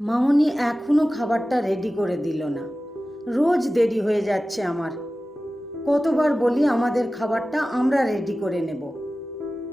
মামনি এখনও খাবারটা রেডি করে দিল না। রোজ দেরি হয়ে যাচ্ছে আমার। কতবার বলি আমাদের খাবারটা আমরা রেডি করে নেব।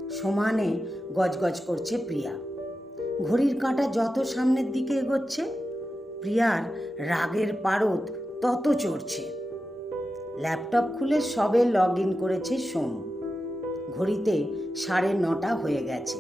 সমানে গজগজ করছে প্রিয়া। ঘড়ির কাঁটা যত সামনের দিকে এগোচ্ছে, প্রিয়ার রাগের পারদ তত চড়ছে। ল্যাপটপ খুলে সবে লগ ইন করেছে সোম। ঘড়িতে সাড়ে নটা হয়ে গেছে।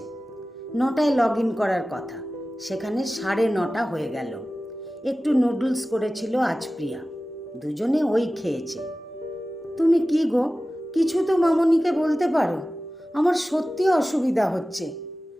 নটায় লগ ইন করার কথা। সেখানে সাড়ে নটা হয়ে গেল। একটু নুডলস করেছিল আজ প্রিয়া। দুজনে ওই খেয়েছে। তুমি কি গো? কিছু তো মামনিকে বলতে পারো। আমার সত্যি অসুবিধা হচ্ছে।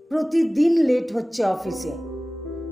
প্রতিদিন লেট হচ্ছে অফিসে।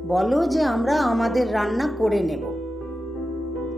বলো যে আমরা আমাদের রান্না করে নেব।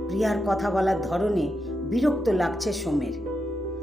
প্রিয়ার কথা বলার ধরনে বিরক্ত লাগছে সোমের।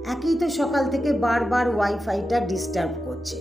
একই তো সকাল থেকে বারবার ওয়াইফাইটা ডিস্টার্ব করছে।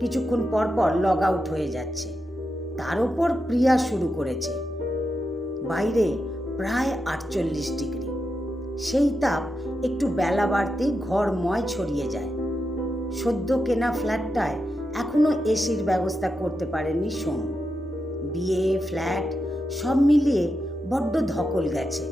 কিছুক্ষণ পর পর লগ আউট হয়ে যাচ্ছে। তার উপর প্রিয়া শুরু করেছে। বাইরে প্রায় আটচল্লিশ ডিগ্রি। সেই তাপ একটু বেলা বাড়তেই ঘরময় ছড়িয়ে যায়। সদ্য কেনা ফ্ল্যাটটায় এখনও এসির ব্যবস্থা করতে পারেনি সোম। বিয়ে, ফ্ল্যাট, সব মিলিয়ে বড্ড ধকল গেছে।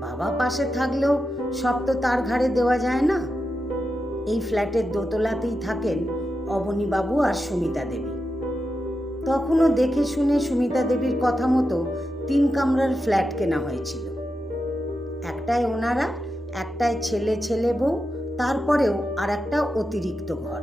বাবা পাশে থাকলেও সব তো তার ঘাড়ে দেওয়া যায় না। এই ফ্ল্যাটের দোতলাতেই থাকেন অবনীবাবু আর সুমিতা দেবী। তখনও দেখে শুনে সুমিতা দেবীর কথা মতো তিন কামরার ফ্ল্যাট কেনা হয়েছিল। একটায় ওনারা একটায় ছেলে ছেলে বউ, তারপরেও আর একটা অতিরিক্ত ঘর।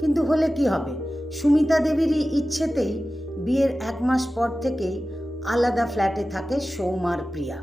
কিন্তু হলে কি হবে? সুমিতা দেবীরই ইচ্ছেতেই বিয়ের এক মাস পর থেকেই আলাদা ফ্ল্যাটে থাকে সোম আর প্রিয়া।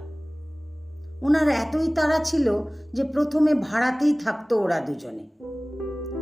ওনার এতই তাড়া ছিল যে প্রথমে ভাড়াতেই থাকতো ওরা দুজনে।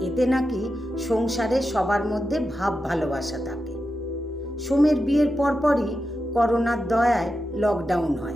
এতে নাকি সংসারে সবার মধ্যে ভাব ভালোবাসা থাকে। সোমের বিয়ের পরপরই করোনার দয়ায় লকডাউন হয়।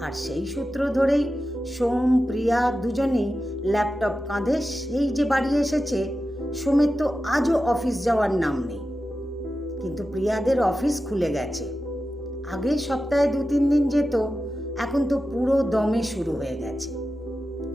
আর সেই সূত্র ধরেই সোম, প্রিয়া দুজনেই ল্যাপটপ কাঁধে, সেই যে বাড়ি এসেছে, সোমের তো আজও অফিস যাওয়ার নাম নেই। কিন্তু প্রিয়াদের অফিস খুলে গেছে। আগে সপ্তাহে দু তিন দিন যেত, এখন তো পুরো দমে শুরু হয়ে গেছে।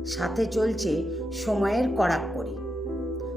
সাথে চলছে সময়ের কড়াকড়ি।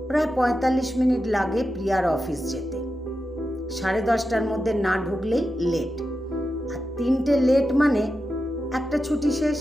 প্রায় পঁয়তাল্লিশ মিনিট লাগে প্রিয়ার অফিস যেতে। সাড়ে দশটার মধ্যে না ঢুকলেই লেট আর তিনটে লেট মানে একটা ছুটি শেষ।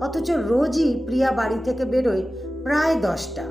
অথচ রোজই প্রিয়া বাড়ি থেকে বেরোয় প্রায় দশটা।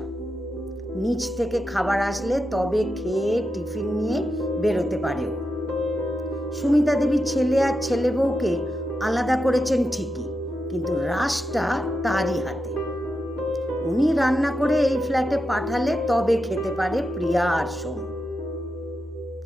নিচ থেকে খাবার আসলে তবে খেয়ে টিফিন নিয়ে বেরোতে পারে ও সুমিতা দেবী ছেলে আর ছেলে বউকে আলাদা করেছেন ঠিকই, কিন্তু রাসটা তারই হাতে। উনি রান্না করে এই ফ্ল্যাটে পাঠালে তবে খেতে পারে প্রিয়া আর সোম।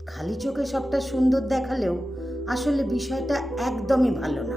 খালি চোখে সবটা সুন্দর দেখালেও আসলে বিষয়টা একদমই ভালো না।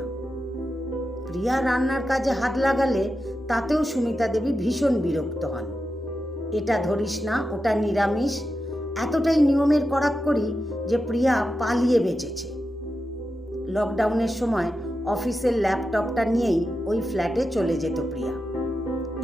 প্রিয়া রান্নার কাজে হাত লাগালে তাতেও সুমিতা দেবী ভীষণ বিরক্ত হন। এটা ধরিস না, ওটা নিরামিষ। এতটাই নিয়মের করাক করি যে প্রিয়া পালিয়ে বেঁচেছে। লকডাউনের সময় অফিসের ল্যাপটপটা নিয়েই ওই ফ্ল্যাটে চলে যেত প্রিয়া।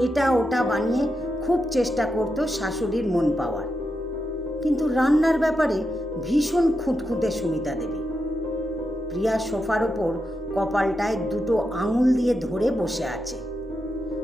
এটা ওটা বানিয়ে খুব চেষ্টা করতো শাশুড়ির মন পাওয়ার। কিন্তু রান্নার ব্যাপারে ভীষণ খুঁতখুঁতে সুমিতা দেবী। প্রিয়া সোফার ওপর কপালটায় দুটো আঙুল দিয়ে ধরে বসে আছে।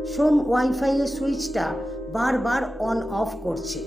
সোম ওয়াইফাইয়ের সুইচটা বারবার অন অফ করছে।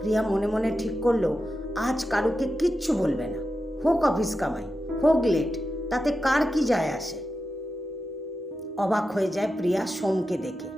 প্রিয়া মনে মনে ঠিক করল, আজ কারুকে কিচ্ছু বলবে না। হোক অফিস কামাই, হোক লেট, তাতে কার কি যায় আসে? অবাক হয়ে যায় প্রিয়া সোমকে দেখে।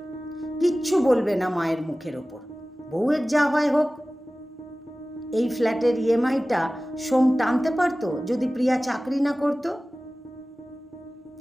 কিচ্ছু বলবে না মায়ের মুখের ওপর। বউয়ের যা হয় হোক এই ফ্ল্যাটের ইএমআইটা সোম টানতে পারতো যদি প্রিয়া চাকরি না করত?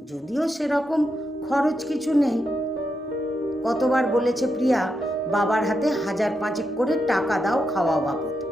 যদিও সেরকম খরচ কিছু নেই। কতবার বলেছে প্রিয়া, বাবার হাতে হাজার পাঁচেক করে টাকা দাও খাওয়া বাবদ।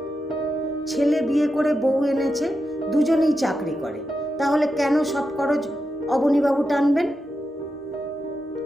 ছেলে বিয়ে করে বউ এনেছে, দুজনেই চাকরি করে। তাহলে কেন সব খরচ অবনীবাবু টানবেন?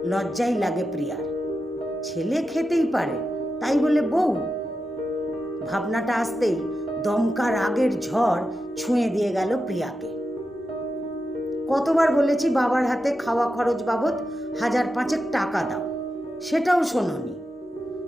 লজ্জাই লাগে প্রিয়ার। ছেলে খেতেই পারে, তাই বলে বউ। ভাবনাটা আসতেই দমকা রাগের ঝড় ছুঁয়ে দিয়ে গেল প্রিয়াকে। কতবার বলেছি বাবার হাতে খাওয়া খরচ বাবদ হাজার পাঁচেক টাকা দাও, সেটাও শোনোনি।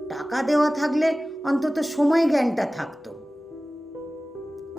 টাকা দেওয়া থাকলে অন্তত সময় জ্ঞানটা থাকতো।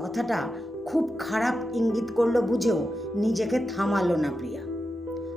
কথাটা খুব খারাপ ইঙ্গিত করল বুঝেও নিজেকে থামালো না প্রিয়া।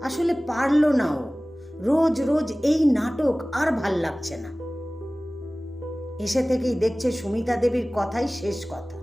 আসলে পারল না ও। রোজ রোজ এই নাটক আর ভালো লাগছে না। এসে থেকেই দেখছে সুমিতা দেবীর কথাই শেষ কথা।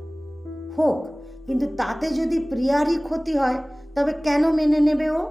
হোক, কিন্তু তাতে যদি প্রিয়ারই ক্ষতি হয়, তবে কেন মেনে নেবে ও?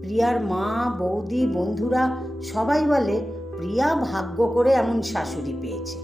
প্রিয়ার মা, বৌদি, বন্ধুরা সবাই বলে প্রিয়া ভাগ্য করে এমন শাশুড়ি পেয়েছে।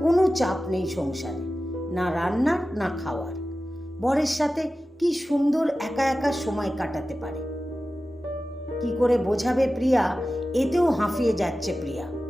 কোনো চাপ নেই সংসারে, না রান্নার, না খাওয়ার। বরের সাথে কি সুন্দর একা একা সময় কাটাতে পারে। কি করে বোঝাবে প্রিয়া? এতেও হাঁফিয়ে যাচ্ছে প্রিয়া।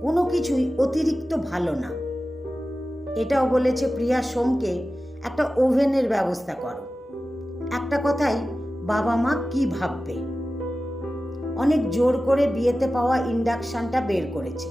কোনো কিছুই অতিরিক্ত ভালো না। এটাও বলেছে প্রিয়া সোমকে একটা ওভেনের ব্যবস্থা করো। একটা কথাই, বাবা মা কি ভাববে? অনেক জোর করে বিয়েতে পাওয়া ইন্ডাকশনটা বের করেছে।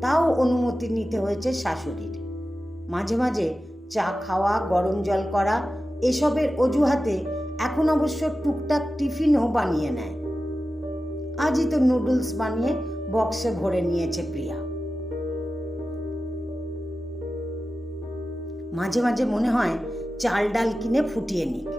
তাও অনুমতি নিতে হয়েছে শাশুড়ির। মাঝে মাঝে চা খাওয়া, গরম জল করা, এসবের অজুহাতে এখন অবশ্য টুকটাক টিফিনও বানিয়ে নেয়। আজই তো নুডলস বানিয়ে বক্সে ভরে নিয়েছে প্রিয়া। মাঝে মাঝে মনে হয় চাল ডাল কিনে ফুটিয়ে নিক,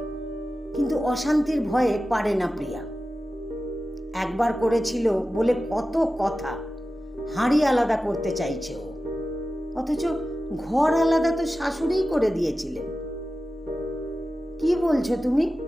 কিন্তু অশান্তির ভয়ে পারে না প্রিয়া। একবার করেছিল বলে কত কথা, হাঁড়ি আলাদা করতে চাইছে ও। অথচ ঘর আলাদা তো শাশুড়িই করে দিয়েছিলেন। কি বলছো তুমি?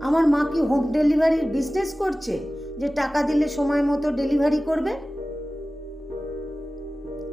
আমার মা কি হোম ডেলিভারির বিজনেস করছে? যে টাকা দিলে সময় মতো ডেলিভারি করবে?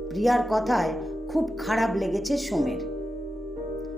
প্রিয়ার কথায় খুব খারাপ লেগেছে সোমের।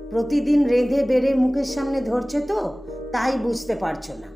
প্রতিদিন রেঁধে বেড়ে মুখের সামনে ধরছে তো, তাই বুঝতে পারছ না।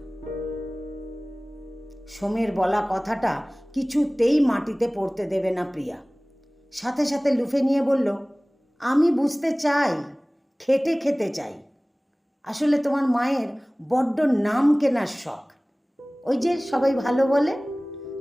সোমের বলা কথাটা কিছুতেই মাটিতে পড়তে দেবে না প্রিয়া। সাথে সাথে লুফে নিয়ে বলল, আমি বুঝতে চাই, খেটে খেতে চাই। আসলে তোমার মায়ের বড্ড নাম কেনার শখ। ওই যে সবাই ভালো বলে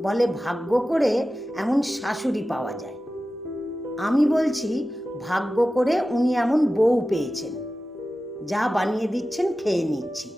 বলে ভাগ্য করে এমন শাশুড়ি পাওয়া যায়। আমি বলছি, ভাগ্য করে উনি এমন বউ পেয়েছেন। যা বানিয়ে দিচ্ছেন, খেয়ে নিচ্ছি।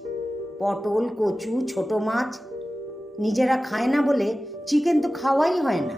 পটল, কচু, ছোট মাছ, নিজেরা খায় না বলে চিকেন তো খাওয়াই হয় না।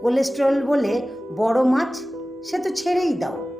কোলেস্টেরল বলে বড় মাছ, সে তো ছেড়েই দাও।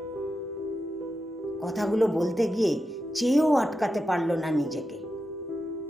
কথাগুলো বলতে গিয়ে চেয়েও আটকাতে পারল না নিজেকে।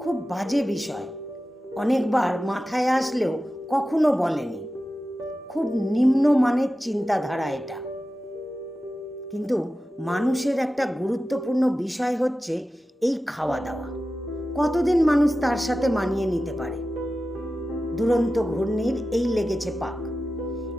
খুব বাজে বিষয়। অনেকবার মাথায় আসলেও কখনো বলেনি। খুব নিম্নমানের চিন্তাধারা এটা। কিন্তু মানুষের একটা গুরুত্বপূর্ণ বিষয় হচ্ছে এই খাওয়া দাওয়া কতদিন মানুষ তার সাথে মানিয়ে নিতে পারে? দুরন্ত ঘূর্ণির এই লেগেছে পাক।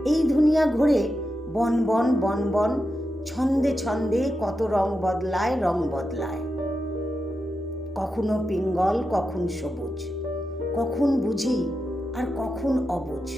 এই দুনিয়া ঘুরে বন বন বন বন, ছন্দে ছন্দে কত রং বদলায় রং বদলায়। কখনো পিঙ্গল, কখন সবুজ। কখন বুঝি আর কখন অবুঝ।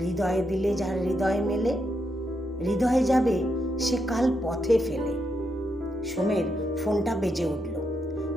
হৃদয়ে দিলে যার হৃদয় মেলে, হৃদয়ে যাবে সে কাল পথে ফেলে। সোমের ফোনটা বেজে উঠল।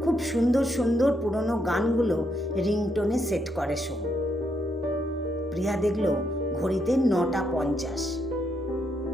খুব সুন্দর সুন্দর পুরনো গানগুলো রিংটোনে সেট করে সোম প্রিয়া দেখল ঘড়িতে নটা পঞ্চাশ।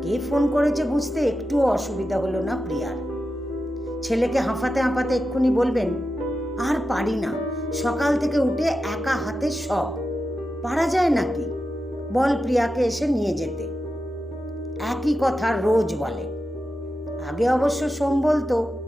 কে ফোন করেছে বুঝতে একটুও অসুবিধা হলো না প্রিয়ার। ছেলেকে হাঁফাতে হাঁফাতে এক্ষুনি বলবেন, আর পারি না, সকাল থেকে উঠে একা হাতে সব, পারা যায় নাকি? বল প্রিয়াকে এসে নিয়ে যেতে। একই কথা রোজ বলে। আগে অবশ্য সোম বলতো,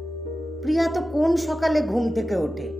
প্রিয়া তো কোন সকালে ঘুম থেকে ওঠে?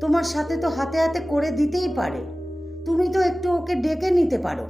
তোমার সাথে তো হাতে হাতে করে দিতেই পারে। তুমি তো একটু ওকে ডেকে নিতে পারো।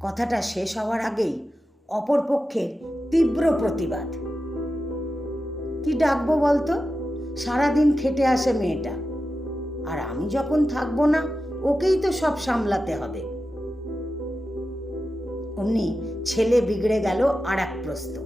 কথাটা শেষ হওয়ার আগেই অপরপক্ষের তীব্র প্রতিবাদ। কি ডাকবো বলতো? সারাদিন খেটে আসে মেয়েটা। আর আমি যখন থাকব না, ওকেই তো সব সামলাতে হবে। অমনি ছেলে বিগড়ে গেল আর এক প্রস্ত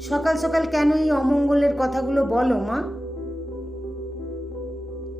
সকাল সকাল কেন এই অমঙ্গলের কথাগুলো বলো, মা?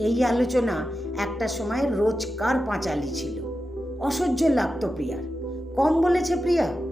এই আলোচনা একটা সময় রোজকার পাঁচালি ছিল। অসহ্য লাগতো প্রিয়ার। কম বলেছে প্রিয়া?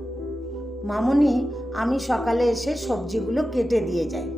মামনি, আমি সকালে এসে সবজিগুলো কেটে দিয়ে যাই।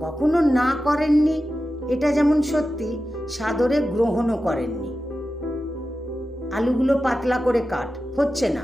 কখনো না করেননি, এটা যেমন সত্যি, সাদরে গ্রহণও করেননি। আলুগুলো পাতলা করে কাট, হচ্ছে না।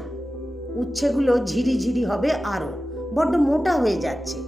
উচ্ছেগুলো ঝিরিঝিরি হবে আরও বড্ড মোটা হয়ে যাচ্ছে।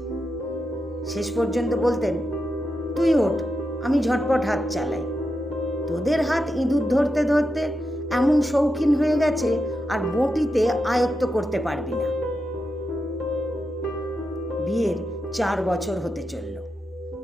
শেষ পর্যন্ত বলতেন, তুই ওঠ, আমি ঝটপট হাত চালাই। তোদের হাত ইঁদুর ধরতে ধরতে এমন শৌখিন হয়ে গেছে আর বটিতে আয়ত্ত করতে পারবি না। বিয়ের চার বছর হতে চলল।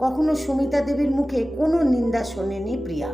কখনো সুমিতা দেবীর মুখে কোনো নিন্দা শোনেনি প্রিয়া।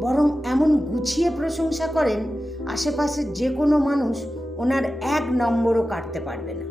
বরং এমন গুছিয়ে প্রশংসা করেন, আশেপাশের যে কোনো মানুষ ওনার এক নম্বরও কাটতে পারবে না।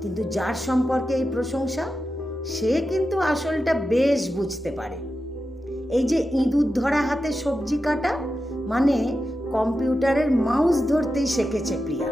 কিন্তু যার সম্পর্কে এই প্রশংসা, সে কিন্তু আসলটা বেশ বুঝতে পারে। এই যে ইঁদুর ধরা হাতে সবজি কাটা মানে কম্পিউটারের মাউস ধরতেই শিখেছে প্রিয়া।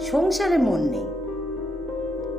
সংসারে মন নেই।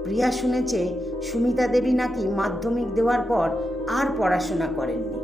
প্রিয়া শুনেছে সুমিতা দেবী নাকি মাধ্যমিক দেওয়ার পর আর পড়াশোনা করেননি।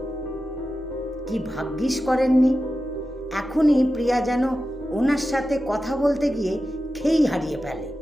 কি ভাগ্যিস করেননি? এখনই প্রিয়া যেন ওনার সাথে কথা বলতে গিয়ে খেই হারিয়ে ফেলে।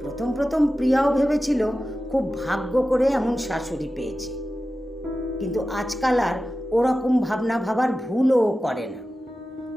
প্রথম প্রথম প্রিয়াও ভেবেছিল, খুব ভাগ্য করে এমন শাশুড়ি পেয়েছে। কিন্তু আজকাল আর ওরকম ভাবনা ভাবার ভুলও করে না।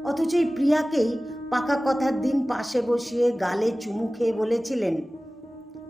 অথচ এই প্রিয়াকেই পাকা কথার দিন পাশে বসিয়ে গালে চুমু খেয়ে বলেছিলেন,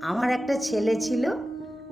আমার একটা ছেলে ছিল,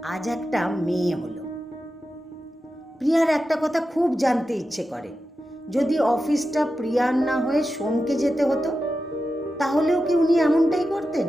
আজ একটা মেয়ে হলো। প্রিয়ার একটা কথা খুব জানতে ইচ্ছে করে, যদি অফিসটা প্রিয়ার না হয়ে সোমকে যেতে হতো, তাহলেও কি উনি এমনটাই করতেন?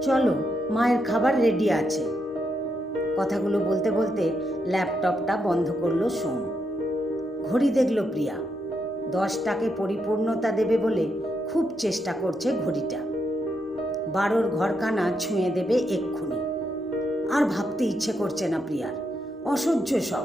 চলো, মায়ের খাবার রেডি আছে। কথাগুলো বলতে বলতে ল্যাপটপটা বন্ধ করল সোম। ঘড়ি দেখল প্রিয়া। দশটাকে পরিপূর্ণতা দেবে বলে খুব চেষ্টা করছে ঘড়িটা। বারোর ঘরখানা ছুঁয়ে দেবে এক্ষুনি। আর ভাবতে ইচ্ছে করছে না প্রিয়ার। অসহ্য সব।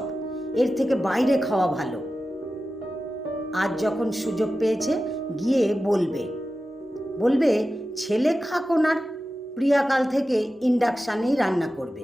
এর থেকে বাইরে খাওয়া ভালো। আজ যখন সুযোগ পেয়েছে, গিয়ে বলবে। বলবে, ছেলে খাক ওনার প্রিয়া কাল থেকে ইন্ডাকশানেই রান্না করবে।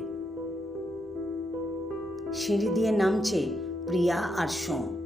সিঁড়ি দিয়ে নামছে প্রিয়া আর সোম।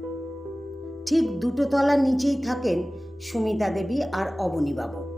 ঠিক দুটো তলার নিচেই থাকেন সুমিতা দেবী আর অবনীবাবু।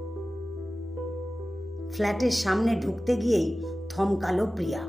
ফ্ল্যাটের সামনে ঢুকতে গিয়েই থমকালো প্রিয়া।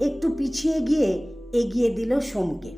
একটু পিছিয়ে গিয়ে এগিয়ে দিল সোমকে।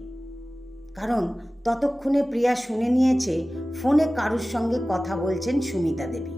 কারণ ততক্ষণে প্রিয়া শুনে নিয়েছে, ফোনে কারুর সঙ্গে কথা বলছেন সুমিতা দেবী।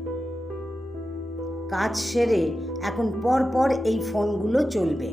কাজ সেরে এখন পর পর এই ফোনগুলো চলবে।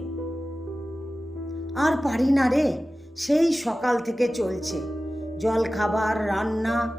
আর পারি না রে, সেই সকাল থেকে চলছে। জল খাবার, রান্না,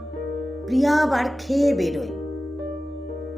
প্রিয়া আবার খেয়ে বেরোয়।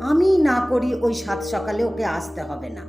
আমি না করি ওই সাত সকালে ওকে আসতে হবে না।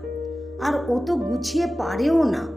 আর ও তো গুছিয়ে পারেও না।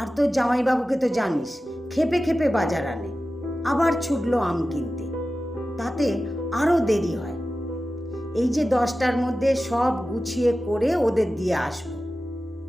আর তো জামাইবাবুকে তো জানিস, খেপে খেপে বাজার আনে। আবার ছুটলো আম কিনতে। তাতে আরও দেরি হয়। এই যে দশটার মধ্যে সব গুছিয়ে করে ওদের দিয়ে আসব।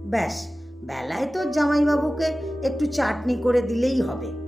ব্যাস, বেলায় তো জামাইবাবুকে একটু চাটনি করে দিলেই হবে।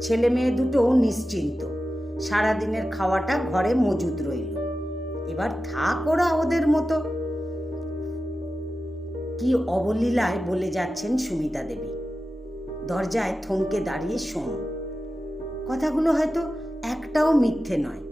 ছেলে মেয়ে দুটো নিশ্চিন্ত। সারাদিনের খাওয়াটা ঘরে মজুদ রইল। এবার থাক ওরা ওদের মতো। কি অবলীলায় বলে যাচ্ছেন সুমিতা দেবী। দরজায় থমকে দাঁড়িয়ে শোন। কথাগুলো হয়তো একটাও মিথ্যে নয়,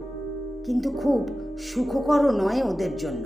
কিন্তু খুব সুখকরও নয় ওদের জন্য।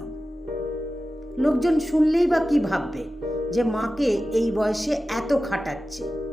লোকজন শুনলেই বা কি ভাববে যে মাকে এই বয়সে এত খাটাচ্ছে।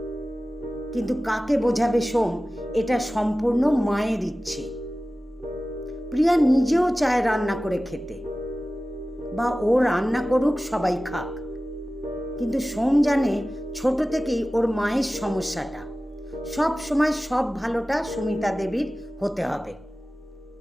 কিন্তু কাকে বোঝাবে সোম? এটা সম্পূর্ণ মায়ের ইচ্ছে। প্রিয়া নিজেও চায় রান্না করে খেতে। বা ও রান্না করুক, সবাই খাক। কিন্তু সোম জানে ছোট থেকেই ওর মায়ের সমস্যাটা। সব সময় সব ভালোটা সুমিতা দেবীর হতে হবে।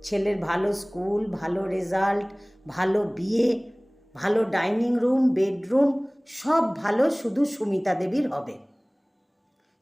ছেলের ভালো স্কুল, ভালো রেজাল্ট, ভালো বিয়ে, ভালো ডাইনিং রুম, বেডরুম, সব ভালো শুধু সুমিতা দেবীর হবে।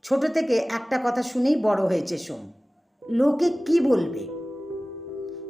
ছোট থেকে একটা কথা শুনেই বড় হয়েছে সোম। লোকে কি বলবে?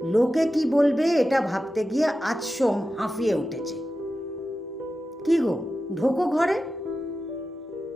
লোকে কি বলবে এটা ভাবতে গিয়ে আজ সোম হাঁফিয়ে উঠেছে। কি গো, ঢোকো ঘরে?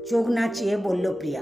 চোখ নাচিয়ে বলল প্রিয়া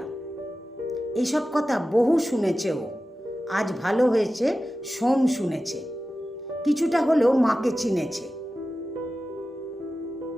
এইসব কথা বহু শুনেছে ও। আজ ভালো হয়েছে, সোম শুনেছে। কিছুটা হলেও মাকে চিনেছে।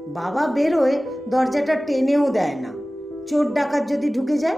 বাবা বেরোয়, দরজাটা টেনেও দেয় না। চোর ডাকাত যদি ঢুকে যায়,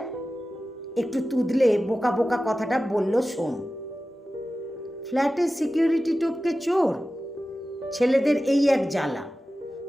একটু তুদলে বোকা বোকা কথাটা বলল সোম। ফ্ল্যাটের সিকিউরিটি টপকে চোর, ছেলেদের এই এক জ্বালা।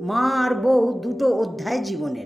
মা আর বউ দুটো অধ্যায় জীবনের।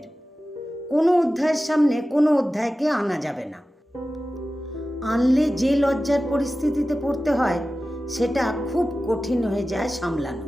কোনো অধ্যায়ের সামনে কোনো অধ্যায়কে আনা যাবে না। আনলে যে লজ্জার পরিস্থিতিতে পড়তে হয়, সেটা খুব কঠিন হয়ে যায় সামলানো।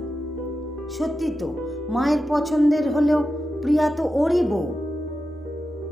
সত্যি তো, মায়ের পছন্দের হলেও প্রিয়া তো ওরই বউ।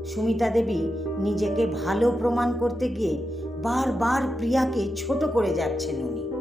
সুমিতা দেবী নিজেকে ভালো প্রমাণ করতে গিয়ে বারবার প্রিয়াকে ছোট করে যাচ্ছেন উনি।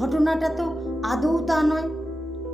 ঘটনাটা তো আদৌ তা নয়।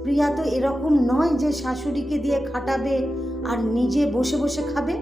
প্রিয়া তো এরকম নয় যে শাশুড়িকে দিয়ে খাটাবে আর নিজে বসে বসে খাবে।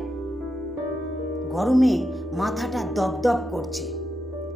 গরমে মাথাটা দপদপ করছে।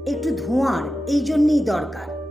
একটু ধোঁয়ার, এই জন্যেই দরকার।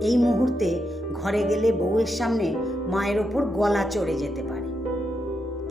এই মুহূর্তে ঘরে গেলে বউয়ের সামনে মায়ের ওপর গলা চড়ে যেতে পারে।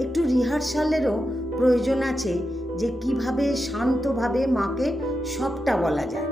একটু রিহার্সালেরও প্রয়োজন আছে যে কীভাবে শান্তভাবে মাকে সবটা বলা যায়।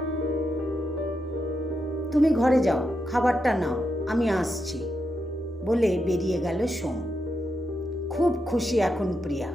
তুমি ঘরে যাও, খাবারটা নাও, আমি আসছি, বলে বেরিয়ে গেল সোম। খুব খুশি এখন প্রিয়া।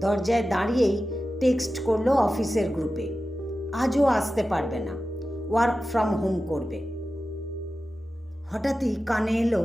দরজায় দাঁড়িয়েই টেক্সট করল অফিসের গ্রুপে। আজও আসতে পারবে না, ওয়ার্ক ফ্রম হোম করবে। হঠাৎই কানে এলো,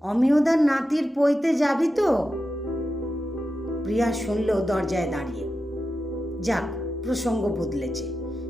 অমিয়দার নাতির পইতে যাবি তো? প্রিয়া শুনল দরজায় দাঁড়িয়ে। যাক, প্রসঙ্গ বদলেছে।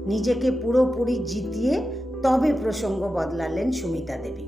নিজেকে পুরোপুরি জিতিয়ে তবে প্রসঙ্গ বদলালেন সুমিতা দেবী।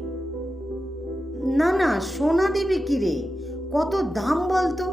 না না, সোনা দেবী কি রে? কত দাম বলতো?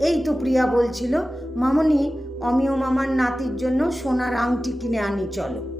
এই তো প্রিয়া বলছিল, মামনি, অমিয় মামার নাতির জন্য সোনার আংটি কিনে আনি, চলো।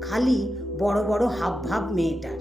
খালি বড় বড় হাব ভাব মেয়েটার।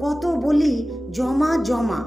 কত বলি, জমা জমা।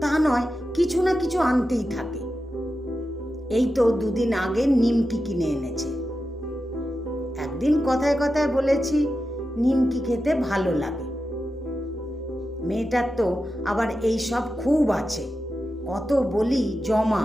তা নয়, কিছু না কিছু আনতেই থাকে। এই তো দুদিন আগে নিমকি কিনে এনেছে। একদিন কথায় কথায় বলেছি, নিমকি খেতে ভালো লাগে। মেয়েটার তো আবার এই সব খুব আছে, কত বলি জমা।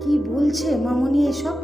কি বলছে মামনি এসব?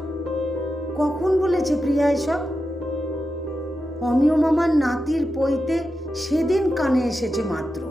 কখন বলেছে প্রিয়া এসব? অমিয় মামার নাতির পইতে সেদিন কানে এসেছে মাত্র।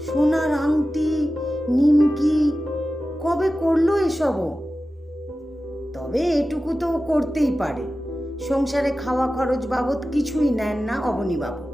সোনার আংটি, নিমকি কবে করল এসবও? তবে এটুকু তো করতেই পারে। সংসারে খাওয়া খরচ বাবদ কিছুই নেন না অবনীবাবু।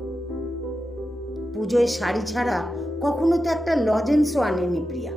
পুজোয় শাড়ি ছাড়া কখনো তো একটা লজেন্সও আনেনি প্রিয়া।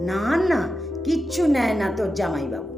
না না, কিচ্ছু নেয় না তোর জামাইবাবু।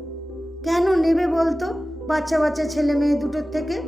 কেন নেবে বলতো বাচ্চা বাচ্চা ছেলে মেয়ে দুটোর থেকে?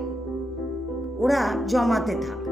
ওরা জমাতে থাক।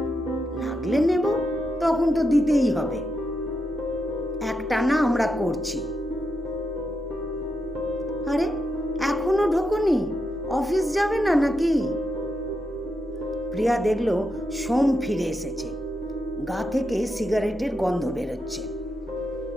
লাগলে নেব, তখন তো দিতেই হবে। একটা না আমরা করছি। আরে, এখনও ঢোকনি? অফিস যাবে না নাকি? প্রিয়া দেখল সোম ফিরে এসেছে। গা থেকে সিগারেটের গন্ধ বেরোচ্ছে।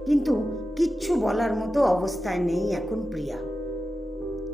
কিন্তু কিচ্ছু বলার মতো অবস্থায় নেই এখন প্রিয়া।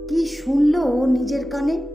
কি শুনলো ও নিজের কানে?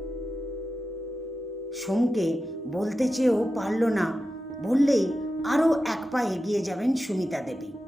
সোমকে বলতে চেয়েও পারল না। বললেই আরও এক পা এগিয়ে যাবেন সুমিতা দেবী।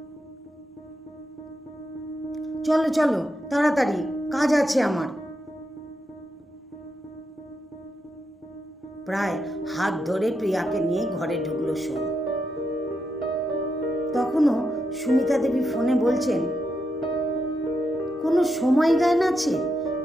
চলো চলো, তাড়াতাড়ি, কাজ আছে আমার। প্রায় হাত ধরে প্রিয়াকে নিয়ে ঘরে ঢুকলো সোম। তখনও সুমিতা দেবী ফোনে বলছেন, কোনো সময় জ্ঞান আছে?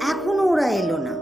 এখনও ওরা এলো না।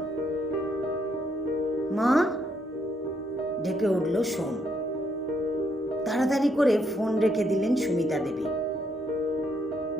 মা? ডেকে উঠল সোম। তাড়াতাড়ি করে ফোন রেখে দিলেন সুমিতা দেবী।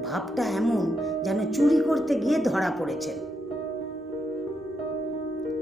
ভাবটা এমন যেন চুরি করতে গিয়ে ধরা পড়েছেন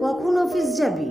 কখন অফিস যাবি?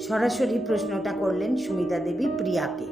সরাসরি প্রশ্নটা করলেন সুমিতা দেবী প্রিয়াকে।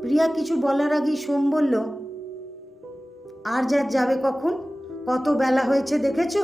প্রিয়া কিছু বলার আগেই সোম বলল, আর যার যাবে কখন? কত বেলা হয়েছে দেখেছ?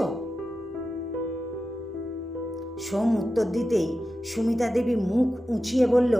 সোম উত্তর দিতেই সুমিতা দেবী মুখ উঁচিয়ে বলল,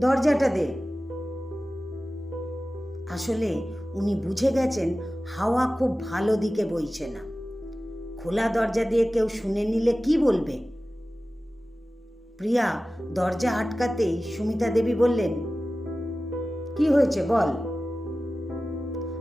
দরজাটা দে। আসলে উনি বুঝে গেছেন হাওয়া খুব ভালো দিকে বইছে না। খোলা দরজা দিয়ে কেউ শুনে নিলে কি বলবে? প্রিয়া দরজা আটকাতেই সুমিতা দেবী বললেন, কি হয়েছে বল?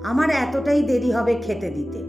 আমার এতটাই দেরি হবে খেতে দিতে।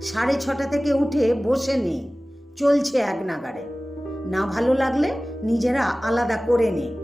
সাড়ে ছটা থেকে উঠে বসে নেই চলছে এক নাগারে না ভালো লাগলে নিজেরা আলাদা করে নে।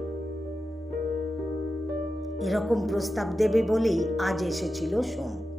এরকম প্রস্তাব দেবে বলেই আজ এসেছিল সোম।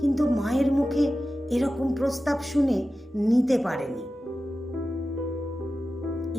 কিন্তু মায়ের মুখে এরকম প্রস্তাব শুনে নিতে পারেনি।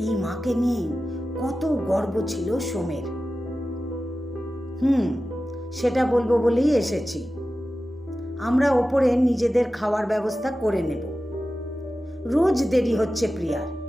এই মাকে নিয়ে কত গর্ব ছিল সোমের। হুম, সেটা বলব বলেই এসেছি। আমরা ওপরে নিজেদের খাওয়ার ব্যবস্থা করে নেব। রোজ দেরি হচ্ছে প্রিয়ার।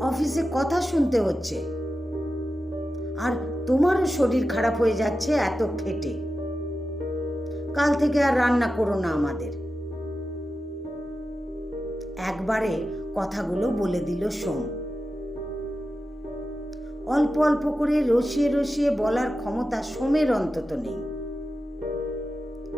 অফিসে কথা শুনতে হচ্ছে। আর তোমারও শরীর খারাপ হয়ে যাচ্ছে, এত খেটে। কাল থেকে আর রান্না করো না আমাদের। একবারে কথাগুলো বলে দিল সোম। অল্প অল্প করে রসিয়ে রসিয়ে বলার ক্ষমতা সোমের অন্তত নেই।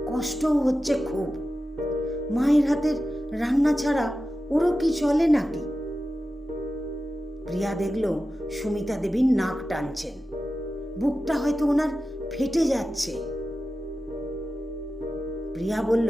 কষ্টও হচ্ছে খুব। মায়ের হাতের রান্না ছাড়া ওরও কি চলে নাকি? প্রিয়া দেখল সুমিতা দেবী নাক টানছেন। বুকটা হয়তো ওনার ফেটে যাচ্ছে। প্রিয়া বলল,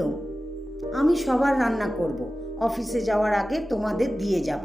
আমি সবার রান্না করব। অফিসে যাওয়ার আগে তোমাদের দিয়ে যাব।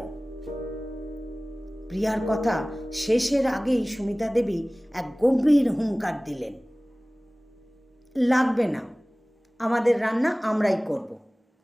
প্রিয়ার কথা শেষের আগেই সুমিতা দেবী এক গম্ভীর হুঙ্কার দিলেন, লাগবে না, আমাদের রান্না আমরাই করব।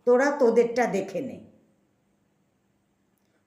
তোরা তোদেরটা দেখে নে।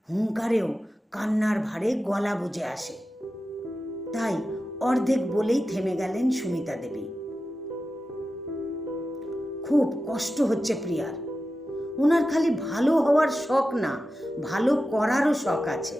হুঙ্কারেও কান্নার ভারে গলা বুঝে আসে। তাই অর্ধেক বলেই থেমে গেলেন সুমিতা দেবী। খুব কষ্ট হচ্ছে প্রিয়ার। ওনার খালি ভালো হওয়ার শখ না, ভালো করারও শখ আছে,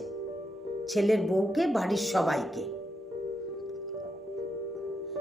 ছেলের বউকে, বাড়ির সবাইকে।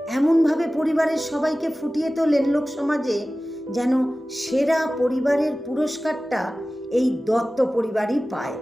এমনভাবে পরিবারের সবাইকে ফুটিয়ে তোলেন লোক সমাজে যেন সেরা পরিবারের পুরস্কারটা এই দত্ত পরিবারই পায়।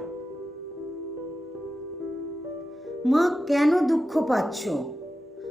মা, কেন দুঃখ পাচ্ছ?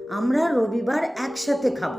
আমরা রবিবার একসাথে খাব।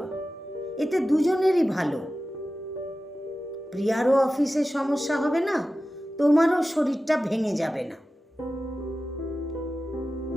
এতে দুজনেরই ভালো। প্রিয়ারও অফিসে সমস্যা হবে না, তোমারও শরীরটা ভেঙে যাবে না।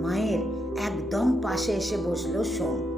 মায়ের একদম পাশে এসে বসল সোম।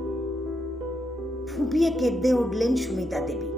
ফুপিয়ে কেঁদে উঠলেন সুমিতা দেবী।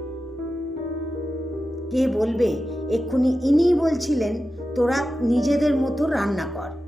কে বলবে, এক্ষুনি ইনিই বলছিলেন, তোরা নিজেদের মতো রান্না কর।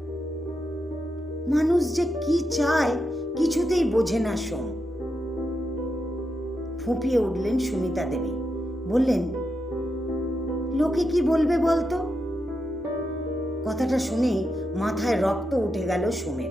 মানুষ যে কি চায় কিছুতেই বোঝে না সোম। ফুঁপিয়ে উঠলেন সুমিতা দেবী। বললেন, লোকে কি বলবে বলতো? কথাটা শুনেই মাথায় রক্ত উঠে গেল সোমের।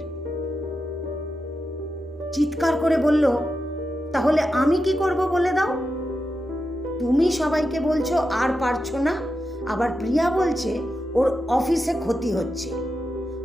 চিৎকার করে বলল, তাহলে আমি কি করব বলে দাও? তুমি সবাইকে বলছো আর পারছ না, আবার প্রিয়া বলছে ওর অফিসে ক্ষতি হচ্ছে।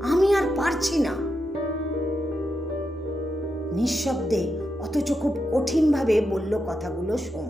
আমি আর পারছি না। নিঃশব্দে অথচ খুব কঠিনভাবে বলল কথাগুলো সোম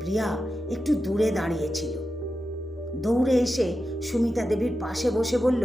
প্রিয়া একটু দূরে দাঁড়িয়েছিল। দৌড়ে এসে সুমিতা দেবীর পাশে বসে বলল,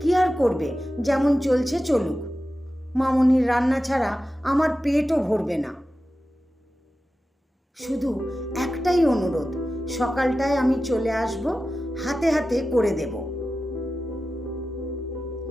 কি আর করবে? যেমন চলছে চলুক। মামনির রান্না ছাড়া আমার পেটও ভরবে না। শুধু একটাই অনুরোধ, সকালটায় আমি চলে আসব, হাতে হাতে করে দেব।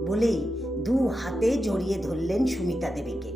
বলেই দু হাতে জড়িয়ে ধরলেন সুমিতা দেবীকে।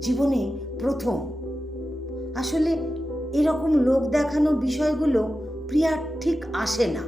জীবনে প্রথম। আসলে এরকম লোক দেখানো বিষয়গুলো প্রিয়ার ঠিক আসে না।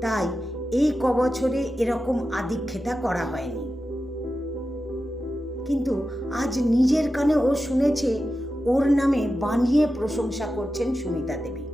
তাই এই কবছরে এরকম আদিক্ষেতা করা হয়নি। কিন্তু আজ নিজের কানে ও শুনেছে, ওর নামে বানিয়ে প্রশংসা করছেন সুমিতা দেবী।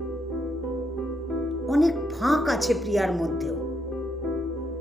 অনেক ফাঁক আছে প্রিয়ার মধ্যেও।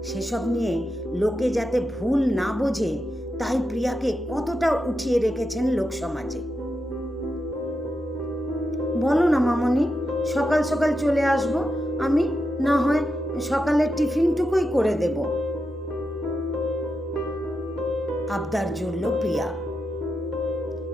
সেসব নিয়ে লোকে যাতে ভুল না বোঝে, তাই প্রিয়াকে কতটা উঠিয়ে রেখেছেন লোকসমাজে বলো না মামনি, সকাল সকাল চলে আসব, আমি না হয় সকালের টিফিনটুকুই করে দেব। আবদার জুড়ল প্রিয়া।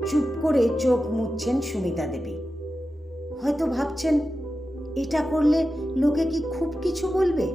চুপ করে চোখ মুছছেন সুমিতা দেবী। হয়তো ভাবছেন এটা করলে লোকে কি খুব কিছু বলবে?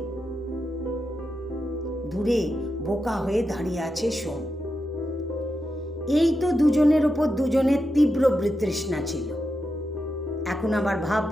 দূরে বোকা হয়ে দাঁড়িয়ে আছে সোম। এই তো দুজনের উপর দুজনের তীব্র বিতৃষ্ণা ছিল। এখন আবার ভাব,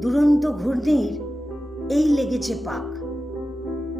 দুরন্ত ঘূর্ণির এই লেগেছে পাক।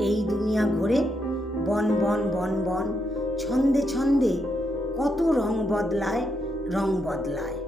এই দুনিয়া ঘোরে বন বন বন বন, ছন্দে ছন্দে কত রং বদলায় রং বদলায়।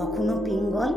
কখনো পিঙ্গল,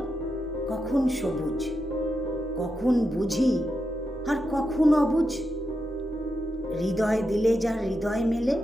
কখন সবুজ, কখন বুঝি আর কখন অবুঝ? হৃদয় দিলে যার হৃদয় মেলে,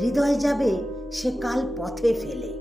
হৃদয় যাবে সে কাল পথে ফেলে।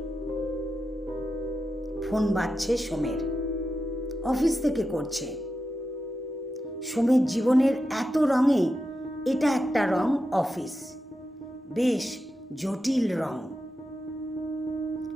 ফোন বাজছে সোমের, অফিস থেকে করছে। সোমের জীবনের এত রঙে এটা একটা রং অফিস, বেশ জটিল রং।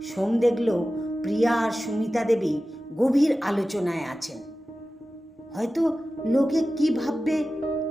সোম দেখল প্রিয়া আর সুমিতা দেবী গভীর আলোচনায় আছেন। হয়তো লোকে কি ভাববে,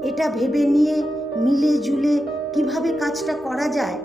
এটা ভেবে নিয়ে মিলে জুলে কীভাবে কাজটা করা যায়,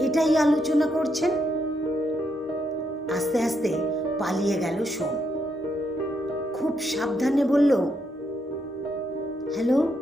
এটাই আলোচনা করছেন? আস্তে আস্তে পালিয়ে গেল সোম। খুব সাবধানে বলল, হ্যালো,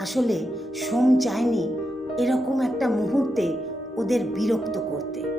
আসলে সোম চায়নি এরকম একটা মুহূর্তে ওদের বিরক্ত করতে।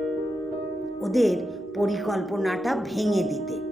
ওদের পরিকল্পনাটা ভেঙে দিতে।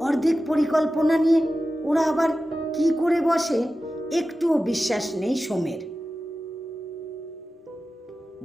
অর্ধেক পরিকল্পনা নিয়ে ওরা আবার কি করে বসে একটুও বিশ্বাস নেই সোমের।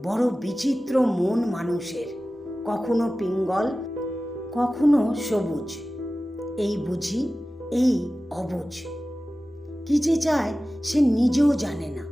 বড় বিচিত্র মন মানুষের, কখনো পিঙ্গল, কখনো সবুজ। এই বুঝি, এই অবুঝ। কি যে চায় সে নিজেও জানে না,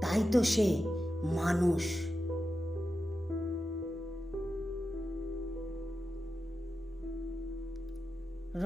তাই তো সে মানুষ।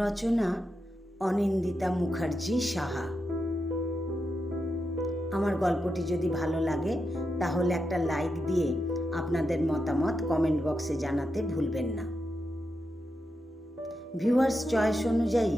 রচনা অনিন্দিতা মুখার্জি সাহা। আমার গল্পটি যদি ভালো লাগে, তাহলে একটা লাইক দিয়ে আপনাদের মতামত কমেন্ট বক্সে জানাতে ভুলবেন না। ভিউয়ার্স, চয়েস অনুযায়ী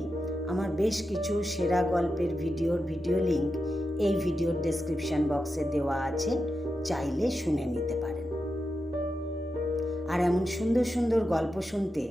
আমার বেশ কিছু সেরা গল্পের ভিডিওর ভিডিও লিঙ্ক এই ভিডিওর ডেসক্রিপশন বক্সে দেওয়া আছে, চাইলে শুনে নিতে পারেন। আর এমন সুন্দর সুন্দর গল্প শুনতে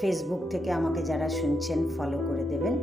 ফেসবুক থেকে আমাকে যারা শুনছেন ফলো করে দেবেন।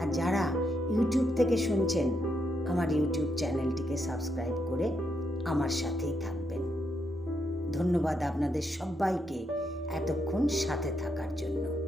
আর যারা ইউটিউব থেকে শুনছেন, আমার ইউটিউব চ্যানেলটিকে সাবস্ক্রাইব করে আমার সাথেই থাকবেন। ধন্যবাদ আপনাদের সবাইকে এতক্ষণ সাথে থাকার জন্য।